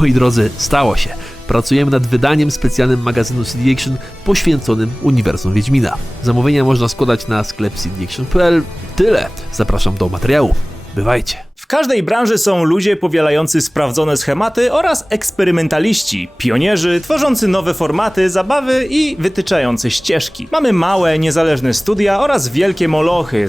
Moi drodzy, stało się. Pracujemy nad wydaniem specjalnym magazynu CD Action poświęconym uniwersum Wiedźmina. Zamówienia można składać na sklep cdaction.pl. Tyle. Zapraszam do materiału. Bywajcie. W każdej branży są ludzie powielający sprawdzone schematy oraz eksperymentaliści, pionierzy, tworzący nowe formaty, zabawy i wytyczający ścieżki. Mamy małe, niezależne studia oraz wielkie molochy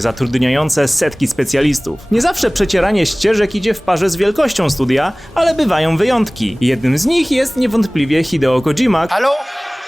zatrudniające setki specjalistów. Nie zawsze przecieranie ścieżek idzie w parze z wielkością studia, ale bywają wyjątki. Jednym z nich jest niewątpliwie Hideo Kojima, Hello?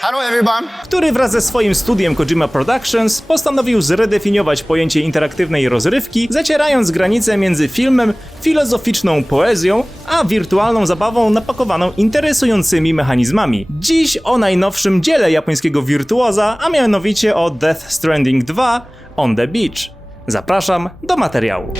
Hello, everyone. który wraz ze swoim studiem Kojima Productions postanowił zredefiniować pojęcie interaktywnej rozrywki, zacierając granicę między filmem, filozoficzną poezją, a wirtualną zabawą napakowaną interesującymi mechanizmami. Dziś o najnowszym dziele japońskiego wirtuoza, a mianowicie o Death Stranding 2 On the Beach. Zapraszam do materiału.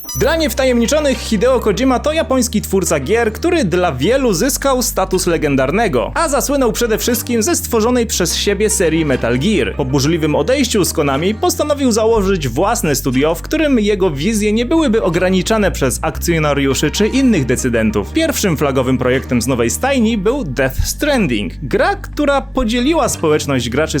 Dla niewtajemniczonych Hideo Kojima to japoński twórca gier, który dla wielu zyskał status legendarnego, a zasłynął przede wszystkim ze stworzonej przez siebie serii Metal Gear. Po burzliwym odejściu z Konami postanowił założyć własne studio, w którym jego wizje nie byłyby ograniczane przez akcjonariuszy czy innych decydentów. Pierwszym flagowym projektem z nowej stajni był Death Stranding, gra, która podzieliła społeczność graczy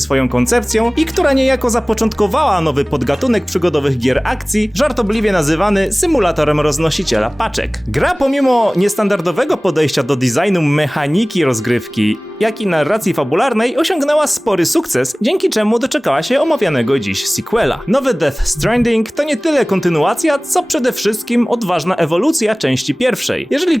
swoją koncepcją i która niejako zapoczątkowała nowy podgatunek przygodowych gier akcji, żartobliwie nazywany symulatorem roznosiciela paczek. Gra pomimo niestandardowego podejścia do designu mechaniki rozgrywki, jak i narracji fabularnej osiągnęła spory sukces, dzięki czemu doczekała się omawianego dziś sequela. Nowy Death Stranding to nie tyle kontynuacja, co przede wszystkim odważna ewolucja części pierwszej. Jeżeli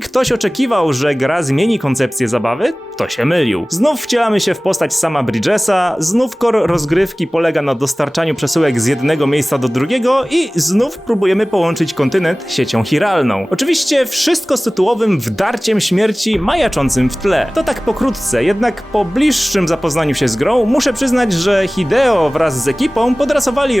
ktoś oczekiwał, że gra zmieni koncepcję zabawy, to się mylił. Znów wcielamy się w postać sama Bridgesa, znów core rozgrywki polega na dostarczaniu przesyłek z jednego miejsca do drugiego i znów próbujemy połączyć kontynent siecią chiralną. Oczywiście wszystko z tytułowym wdarciem śmierci majaczącym w tle. To tak pokrótce, jednak po bliższym zapoznaniu się z grą muszę przyznać, że Hideo wraz z ekipą podrasowali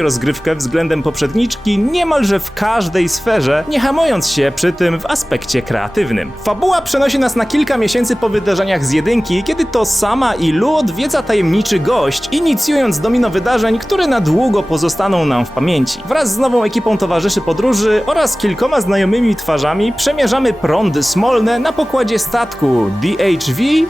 rozgrywkę względem poprzedniczki niemalże w każdej sferze, nie hamując się przy tym w aspekcie kreatywnym. Fabuła przenosi nas na kilka miesięcy po wydarzeniach z jedynki, kiedy to sama i Lu odwiedza tajemniczy gość, inicjując domino wydarzeń, które na długo pozostaną nam w pamięci. Wraz z nową ekipą towarzyszy podróży oraz kilkoma znajomymi twarzami przemierzamy prądy smolne na pokładzie statku DHV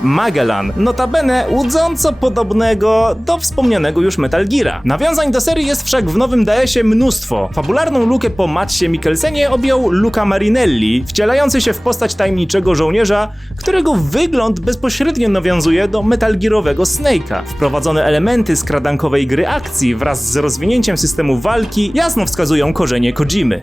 Magellan, notabene łudząco podobnego do wspomnianego już Metal Geara. Nawiązań do serii jest wszak w nowym DS-ie mnóstwo. Fabularną lukę po Matsie Mikkelsenie objął Luca Marinelli, wcielający się w postać tajemniczego żołnierza, którego wygląd bezpośrednio nawiązuje do Metal Gearowego Snake'a. Wprowadzone elementy skradankowej gry akcji wraz z rozwinięciem systemu walki jasno wskazują korzenie Kojimy.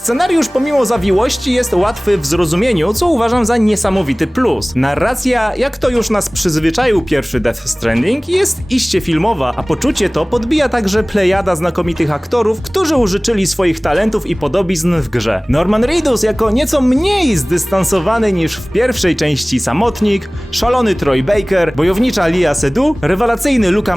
Scenariusz pomimo zawiłości jest łatwy w zrozumieniu, co uważam za niesamowity plus. Narracja, jak to już nas przyzwyczaił pierwszy Death Stranding, jest iście filmowa, a poczucie to podbija także plejada znakomitych aktorów, którzy użyczyli swoich talentów i podobizn w grze. Norman Reedus jako nieco mniej zdystansowany niż w pierwszej części Samotnik, szalony Troy Baker, bojownicza Lia Seydoux, rewelacyjny Luca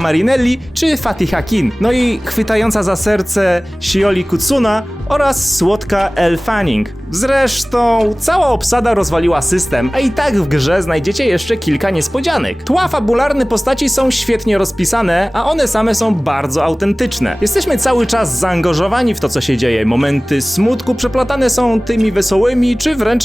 Marinelli czy Fatih Akin, no i chwytająca za serce Shioli Kutsuna oraz słodka Elle Fanning. Zresztą cała obsada rozwaliła system, a i tak w grze znajdziecie jeszcze kilka niespodzianek. Tła fabularne postaci są świetnie rozpisane, a one same są bardzo autentyczne. Jesteśmy cały czas zaangażowani w to, co się dzieje. Momenty smutku przeplatane są tymi wesołymi, czy wręcz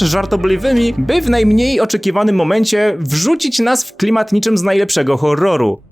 żartobliwymi, by w najmniej oczekiwanym momencie wrzucić nas w klimat niczym z najlepszego horroru.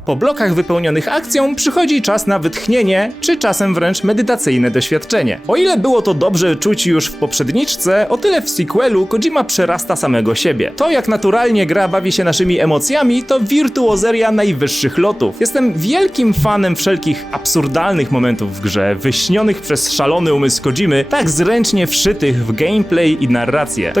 Po blokach wypełnionych akcją przychodzi czas na wytchnienie, czy czasem wręcz medytacyjne doświadczenie. O ile było to dobrze czuć już w poprzedniczce, o tyle w sequelu Kojima przerasta samego siebie. To jak naturalnie gra bawi się naszymi emocjami, to wirtuozeria najwyższych lotów. Jestem wielkim fanem wszelkich absurdalnych momentów w grze, wyśnionych przez szalony umysł Kojimy, tak zręcznie wszytych w gameplay i narrację. To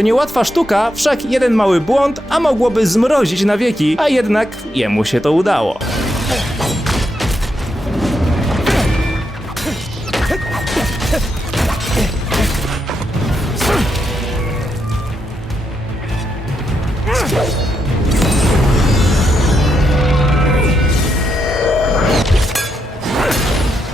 niełatwa sztuka, wszak jeden mały błąd, a mogłoby zmrozić na wieki, a jednak jemu się to udało udało.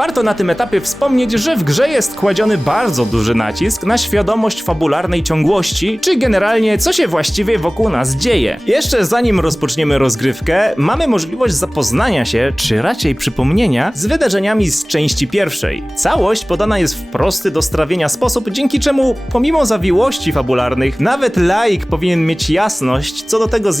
Warto na tym etapie wspomnieć, że w grze jest kładziony bardzo duży nacisk na świadomość fabularnej ciągłości, czy generalnie co się właściwie wokół nas dzieje. Jeszcze zanim rozpoczniemy rozgrywkę, mamy możliwość zapoznania się, czy raczej przypomnienia, z wydarzeniami z części pierwszej. Całość podana jest w prosty do strawienia sposób, dzięki czemu, pomimo zawiłości fabularnych, nawet laik powinien mieć jasność co do tego, z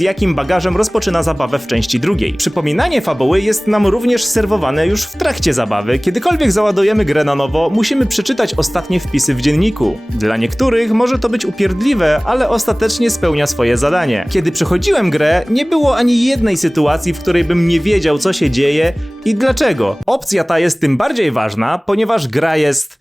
jakim bagażem rozpoczyna zabawę w części drugiej. Przypominanie fabuły jest nam również serwowane już w trakcie zabawy. Kiedykolwiek załadujemy grę na nowo, musimy przeczytać ostatnie wpisy w dzienniku. Dla niektórych może to być upierdliwe, ale ostatecznie spełnia swoje zadanie. Kiedy przechodziłem grę, nie było ani jednej sytuacji, w której bym nie wiedział, co się dzieje i dlaczego. Opcja ta jest tym bardziej ważna, ponieważ gra jest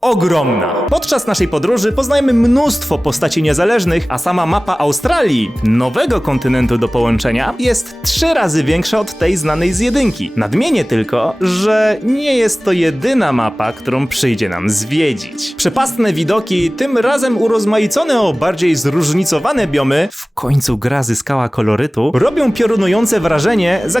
ogromna. Podczas naszej podróży poznajemy mnóstwo postaci niezależnych, a sama mapa Australii, nowego kontynentu do połączenia, jest trzy razy większa od tej znanej z jedynki. Nadmienię tylko, że nie jest to jedyna mapa, którą przyjdzie nam zwiedzić. Przepastne widoki, tym razem urozmaicone o bardziej zróżnicowane biomy, w końcu gra zyskała kolorytu, robią piorunujące wrażenie, za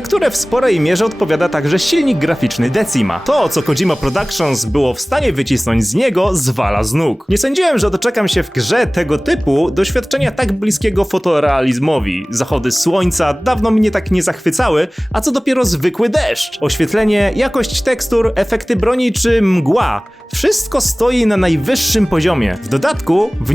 które w sporej mierze odpowiada także silnik graficzny Decima. To, co Kojima Productions było w stanie wycisnąć z niego, zwala z nóg. Nie sądziłem, że doczekam się w grze tego typu doświadczenia tak bliskiego fotorealizmowi. Zachody słońca dawno mnie tak nie zachwycały, a co dopiero zwykły deszcz. Oświetlenie, jakość tekstur, efekty broni czy mgła. Wszystko stoi na najwyższym poziomie. W dodatku w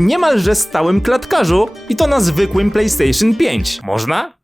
niemalże stałym klatkarzu i to na zwykłym PlayStation 5. Można?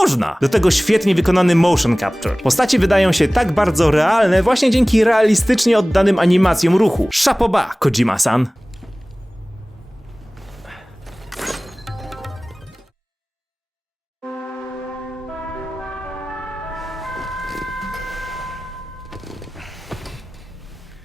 Można! Do tego świetnie wykonany motion capture. Postacie wydają się tak bardzo realne właśnie dzięki realistycznie oddanym animacjom ruchu. Szapoba, Kojima-san.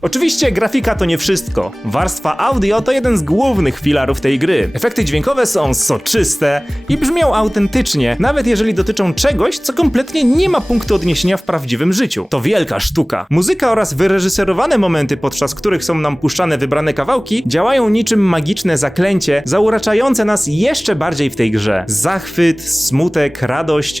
Oczywiście grafika to nie wszystko. Warstwa audio to jeden z głównych filarów tej gry. Efekty dźwiękowe są soczyste i brzmią autentycznie, nawet jeżeli dotyczą czegoś, co kompletnie nie ma punktu odniesienia w prawdziwym życiu. To wielka sztuka. Muzyka oraz wyreżyserowane momenty, podczas których są nam puszczane wybrane kawałki, działają niczym magiczne zaklęcie, zauraczające nas jeszcze bardziej w tej grze. Zachwyt, smutek, radość,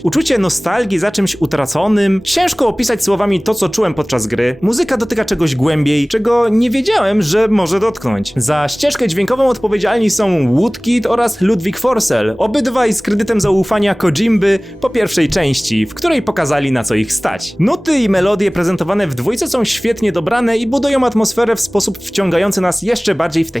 uczucie nostalgii za czymś utraconym. Ciężko opisać słowami to, co czułem podczas gry. Muzyka dotyka czegoś głębiej, czego nie wiedziałem, że może dotknąć. Za ścieżkę dźwiękową odpowiedzialni są Woodkid oraz Ludwig Forsell, obydwaj z kredytem zaufania Kojimby po pierwszej części, w której pokazali na co ich stać. Nuty i melodie prezentowane w dwójce są świetnie dobrane i budują atmosferę w sposób wciągający nas jeszcze bardziej w tę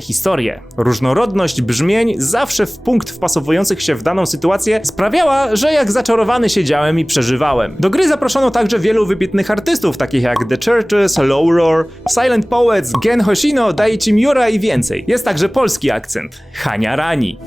historię. Różnorodność brzmień, zawsze w punkt wpasowujących się w daną sytuację, sprawiała, że jak zaczarowany siedziałem i przeżywałem. Do gry zaproszono także wielu wybitnych artystów, takich jak The Churches, Low Roar, Silent Poets, Gen Hoshino, Daichi Miura i więcej. Jest także polski akcent, Hania Rani.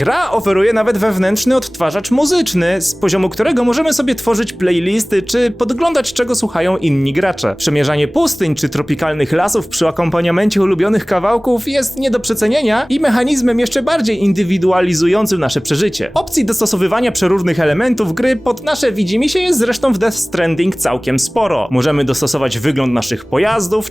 Gra oferuje nawet wewnętrzny odtwarzacz muzyczny, z poziomu którego możemy sobie tworzyć playlisty czy podglądać czego słuchają inni gracze. Przemierzanie pustyń czy tropikalnych lasów przy akompaniamencie ulubionych kawałków jest nie do przecenienia i mechanizmem jeszcze bardziej indywidualizującym nasze przeżycie. Opcji dostosowywania przeróżnych elementów gry pod nasze widzimisię jest zresztą w Death Stranding całkiem sporo. Możemy dostosować wygląd naszych pojazdów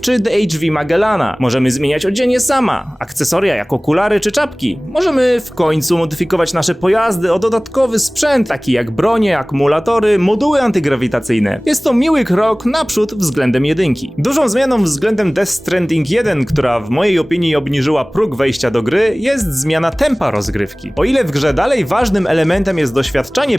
czy The HV Magellana. Możemy zmieniać odzienie sama, akcesoria jak okulary czy czapki. Możemy w końcu modyfikować nasze pojazdy o dodatkowy sprzęt, taki jak bronie, akumulatory, moduły antygrawitacyjne. Jest to miły krok naprzód względem jedynki. Dużą zmianą względem Death Stranding 1, która w mojej opinii obniżyła próg wejścia do gry, jest zmiana tempa rozgrywki. O ile w grze dalej ważnym elementem jest doświadczanie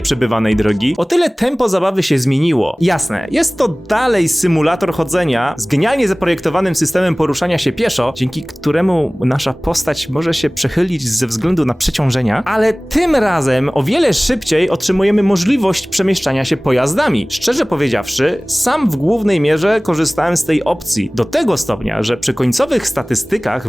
przebywanej drogi, o tyle tempo zabawy się zmieniło. Jasne, jest to dalej symulator chodzenia z genialnie zaprojektowanym systemem poruszania się pieszo, dzięki któremu nasza postać może się przechylić ze względu na przeciążenia, ale tym razem o wiele szybciej otrzymujemy możliwość przemieszczania się pojazdami. Szczerze powiedziawszy, sam w głównej mierze korzystałem z tej opcji do tego stopnia, że przy końcowych statystykach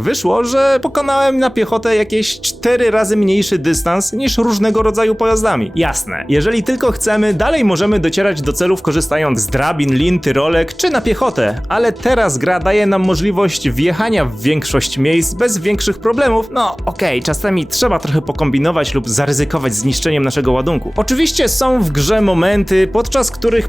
wyszło, że pokonałem na piechotę jakieś 4 razy mniejszy dystans niż różnego rodzaju pojazdami. Jasne, jeżeli tylko chcemy, dalej możemy docierać do celów korzystając z drabin, lin, tyrolek czy na piechotę, ale teraz gra daje nam możliwość wjechania w większość miejsc bez większych problemów. No okej, czasami trzeba trochę pokombinować lub zaryzykować zniszczeniem naszego ładunku. Oczywiście są w grze momenty, podczas których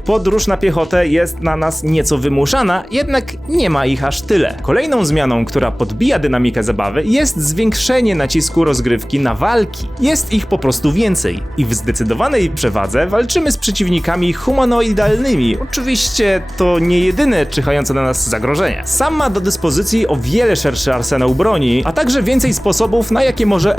podróż na piechotę jest na nas nieco wymuszana, jednak nie ma ich aż tyle. Kolejną zmianą, która podbija dynamikę zabawy, jest zwiększenie nacisku rozgrywki na walki. Jest ich po prostu więcej i w zdecydowanej przewadze walczymy z przeciwnikami humanoidalnymi. Oczywiście to nie jedyne czyhające na nas zagrożenie. Sam ma do dyspozycji o wiele szerszy arsenał broni, a także więcej sposobów, na jakie może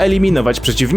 eliminować przeciwników.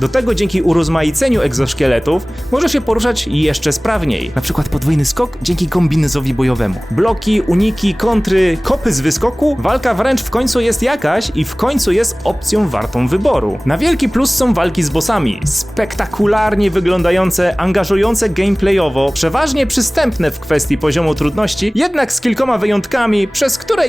Do tego dzięki urozmaiceniu egzoszkieletów może się poruszać jeszcze sprawniej. Na przykład podwójny skok dzięki kombinezowi bojowemu. Bloki, uniki, kontry, kopy z wyskoku, walka wręcz w końcu jest jakaś i w końcu jest opcją wartą wyboru. Na wielki plus są walki z bossami. Spektakularnie wyglądające, angażujące gameplayowo, przeważnie przystępne w kwestii poziomu trudności, jednak z kilkoma wyjątkami, przez które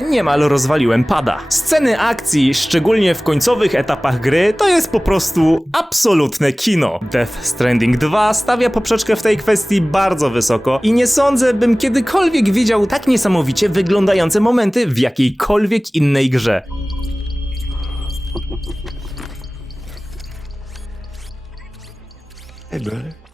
niemal rozwaliłem pada. Sceny akcji, szczególnie w końcowych etapach gry, to jest po prostu absolutne kino. Death Stranding 2 stawia poprzeczkę w tej kwestii bardzo wysoko i nie sądzę, bym kiedykolwiek widział tak niesamowicie wyglądające momenty w jakiejkolwiek innej grze.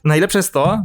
Najlepsze jest to,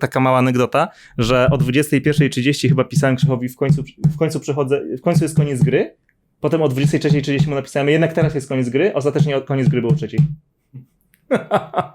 taka mała anegdota, że o 21.30 chyba pisałem Krzychowi w końcu, w końcu przechodzę, w końcu jest koniec gry, potem o 23.30 mu napisałem, jednak teraz jest koniec gry, ostatecznie koniec gry był o.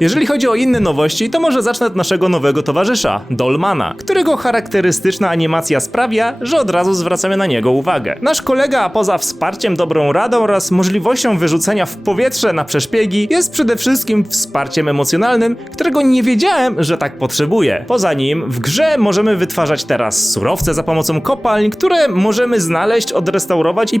Jeżeli chodzi o inne nowości, to może zacznę od naszego nowego towarzysza, Dolmana, którego charakterystyczna animacja sprawia, że od razu zwracamy na niego uwagę. Nasz kolega, poza wsparciem, dobrą radą oraz możliwością wyrzucenia w powietrze na przeszpiegi, jest przede wszystkim wsparciem emocjonalnym, którego nie wiedziałem, że tak potrzebuję. Poza nim, w grze możemy wytwarzać teraz surowce za pomocą kopalń, które możemy znaleźć, odrestaurować i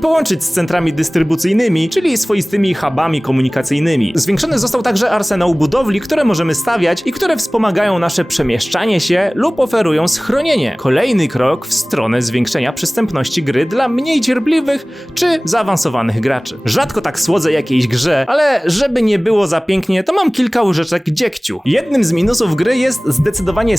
połączyć z centrami dystrybucyjnymi, czyli swoistymi hubami komunikacyjnymi. Zwiększony został także arsenał budowli, które możemy stawiać i które wspomagają nasze przemieszczanie się lub oferują schronienie. Kolejny krok w stronę zwiększenia przystępności gry dla mniej cierpliwych czy zaawansowanych graczy. Rzadko tak słodzę jakiejś grze, ale żeby nie było za pięknie, to mam kilka łyżeczek dziegciu. Jednym z minusów gry jest zdecydowanie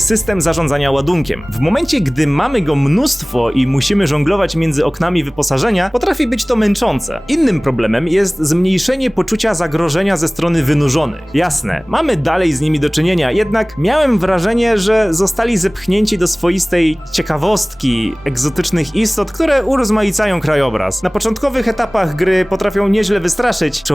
system zarządzania ładunkiem. W momencie, gdy mamy go mnóstwo i musimy żonglować między oknami wyposażenia, potrafi być to męczące. Innym problemem jest zmniejszenie poczucia zagrożenia ze strony wynurzony. Jasne, mamy dalej z nimi do czynienia, jednak miałem wrażenie, że zostali zepchnięci do swoistej ciekawostki egzotycznych istot, które urozmaicają krajobraz. Na początkowych etapach gry potrafią nieźle wystraszyć, przy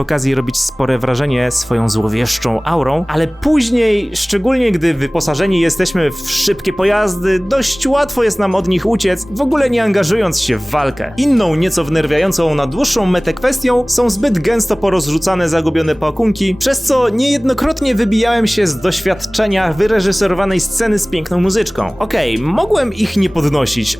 okazji robić spore wrażenie swoją złowieszczą aurą, ale później, szczególnie gdy wyposażeni jesteśmy w szybkie pojazdy, dość łatwo jest nam od nich uciec, w ogóle nie angażując się w walkę. Inną, nieco wnerwiającą na dłuższą metę kwestią są zbyt gęsto porozrzucane zagubione pakunki, przez co niejednokrotnie wybijałem się z doświadczenia wyreżyserowanej sceny z piękną muzyczką. Okej, mogłem ich nie podnosić,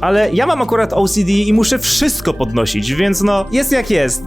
ale ja mam akurat OCD i muszę wszystko podnosić, więc no, jest jak jest.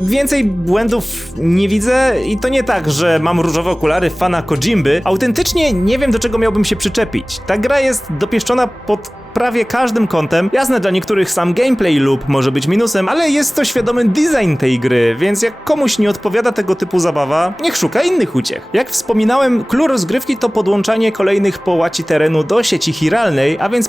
Więcej błędów nie widzę i to nie tak, że mam różowe okulary fana Kojimby. Autentycznie nie wiem do czego miałbym się przyczepić. Ta gra jest dopieszczona pod prawie każdym kątem. Jasne, dla niektórych sam gameplay lub może być minusem, ale jest to świadomy design tej gry, więc jak komuś nie odpowiada tego typu zabawa, niech szuka innych uciech. Jak wspominałem, clue rozgrywki to podłączanie kolejnych połaci terenu do sieci chiralnej, a więc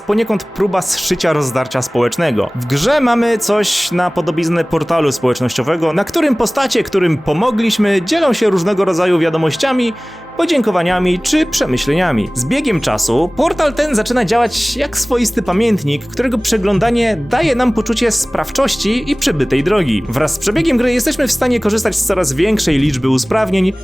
poniekąd próba zszycia rozdarcia społecznego. W grze mamy coś na podobiznę portalu społecznościowego, na którym postacie, którym pomogliśmy, dzielą się różnego rodzaju wiadomościami, podziękowaniami czy przemyśleniami. Z biegiem czasu portal ten zaczyna działać jak swoisty pamiętnik, którego przeglądanie daje nam poczucie sprawczości i przebytej drogi. Wraz z przebiegiem gry jesteśmy w stanie korzystać z coraz większej liczby usprawnień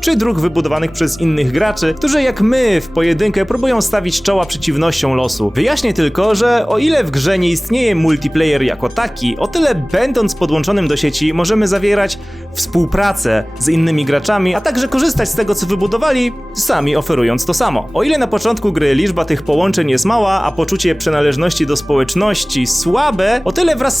czy dróg wybudowanych przez innych graczy, którzy jak my w pojedynkę próbują stawić czoła przeciwnościom losu. Wyjaśnię tylko, że o ile w grze nie istnieje multiplayer jako taki, o tyle będąc podłączonym do sieci możemy zawierać współpracę z innymi graczami, a także korzystać z tego co wybudowali, sami oferując to samo. O ile na początku gry liczba tych połączeń jest mała, a poczucie przynależności do społeczności słabe, o tyle wraz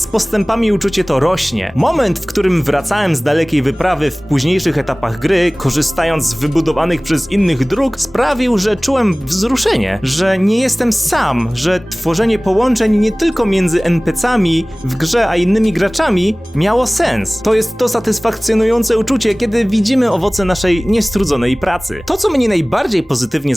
z postępami uczucie to rośnie. Moment, w którym wracałem z dalekiej wyprawy w późniejszych etapach gry, korzystając z wybudowanych przez innych dróg, sprawił, że czułem wzruszenie, że nie jestem sam, że tworzenie połączeń nie tylko między NPC-ami w grze, a innymi graczami miało sens. To jest to satysfakcjonujące uczucie, kiedy widzimy owoce naszej niestrudzonej pracy. To, co mnie najbardziej pozytywnie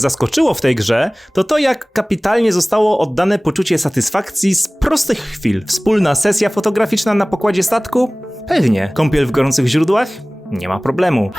zaskoczyło w tej grze, to to, jak kapitalnie zostało oddane poczucie satysfakcji z prostych chwil. Wspólna sesja fotograficzna na pokładzie statku? Pewnie. Kąpiel w gorących źródłach? Nie ma problemu.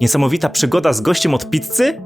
Niesamowita przygoda z gościem od pizzy?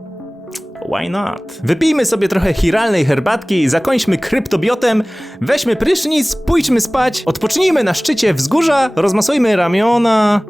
Why not? Wypijmy sobie trochę chiralnej herbatki, zakończmy kryptobiotem, weźmy prysznic, pójdźmy spać, odpocznijmy na szczycie wzgórza, rozmasujmy ramiona.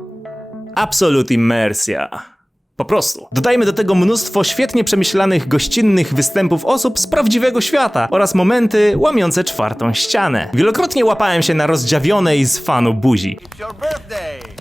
Absolute immersja. Po prostu. Dodajmy do tego mnóstwo świetnie przemyślanych gościnnych występów osób z prawdziwego świata oraz momenty łamiące czwartą ścianę. Wielokrotnie łapałem się na rozdziawionej z fanu buzi. Your birthday.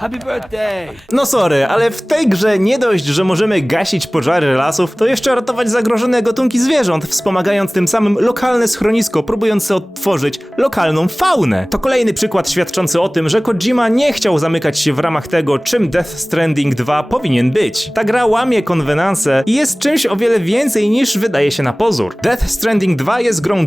Happy birthday! No sorry, ale w tej grze nie dość, że możemy gasić pożary lasów, to jeszcze ratować zagrożone gatunki zwierząt, wspomagając tym samym lokalne schronisko, próbując odtworzyć lokalną faunę. To kolejny przykład świadczący o tym, że Kojima nie chciał zamykać się w ramach tego, czym Death Stranding 2 powinien być. Ta gra łamie konwenanse i jest czymś o wiele więcej niż wydaje się na pozór. Death Stranding 2 jest grą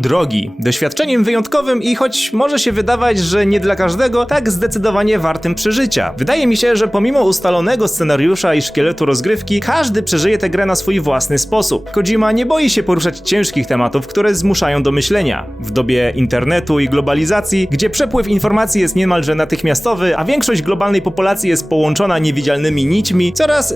drogi, doświadczeniem wyjątkowym i choć może się wydawać, że nie dla każdego, tak zdecydowanie wartym przeżycia. Wydaje mi się, że pomimo ustalonego scenariusza i szkieletu rozgrywki, każdy przeżyje tę grę na swój własny sposób. Kojima nie boi się poruszać ciężkich tematów, które zmuszają do myślenia. W dobie internetu i globalizacji, gdzie przepływ informacji jest niemalże natychmiastowy, a większość globalnej populacji jest połączona niewidzialnymi nićmi, coraz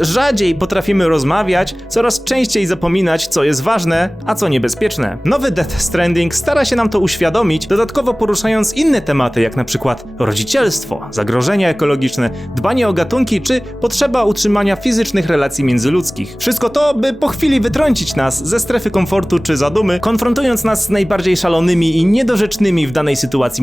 rzadziej potrafimy rozmawiać, coraz częściej zapominać, co jest ważne, a co niebezpieczne. Nowy Death Stranding stara się nam to uświadomić, dodatkowo poruszając inne tematy, jak na przykład rodzicielstwo, zagrożenia ekologiczne, dbanie o gatunki czy potrzeba utrzymania fizycznych relacji międzyludzkich. Wszystko to, by po chwili wytrącić nas ze strefy komfortu czy zadumy, konfrontując nas z najbardziej szalonymi i niedorzecznymi w danej sytuacji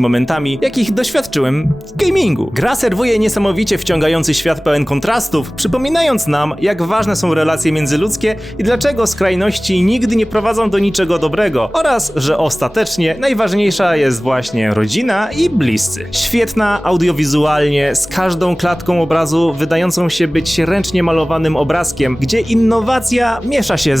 momentami, jakich doświadczyłem w gamingu. Gra serwuje niesamowicie wciągający świat pełen kontrastów, przypominając nam, jak ważne są relacje międzyludzkie i dlaczego skrajności nigdy nie prowadzą do niczego dobrego, oraz że ostatecznie najważniejsza jest właśnie rodzina i bliscy. Świetna audiowizualnie, z każdą klatką obrazu wydającą się być ręcznie malowanym obrazkiem, gdzie innowacja miesza się z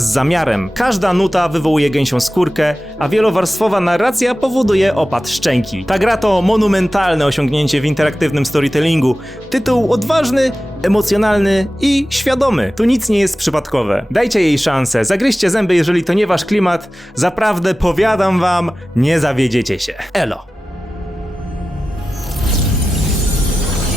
zamiarem. Każda nuta wywołuje gęsią skórkę, a wielowarstwowa narracja powoduje opad szczęki. Ta gra to monumentalne osiągnięcie w interaktywnym storytellingu. Tytuł odważny, emocjonalny i świadomy. Tu nic nie jest przypadkowe. Dajcie jej szansę, zagryźcie zęby, jeżeli to nie wasz klimat. Zaprawdę powiadam wam, nie zawiedziecie się. Elo.